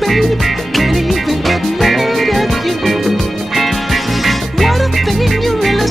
babe. Can't even get mad at you. What a thing you really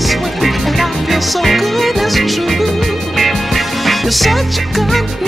and I feel so good, it's true. You're such a gun,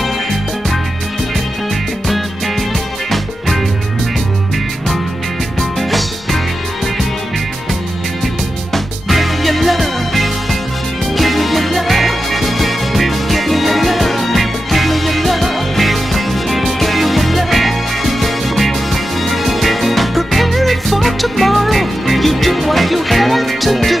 tomorrow. You do what you have to do.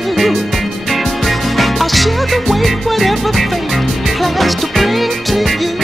I'll share the weight, whatever fate plans to bring to you.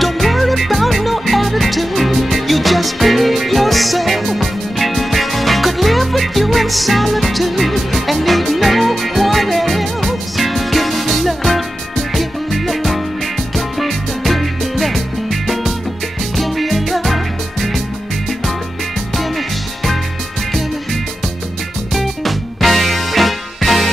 Don't worry about no attitude. You just be yourself. Could live with you inside.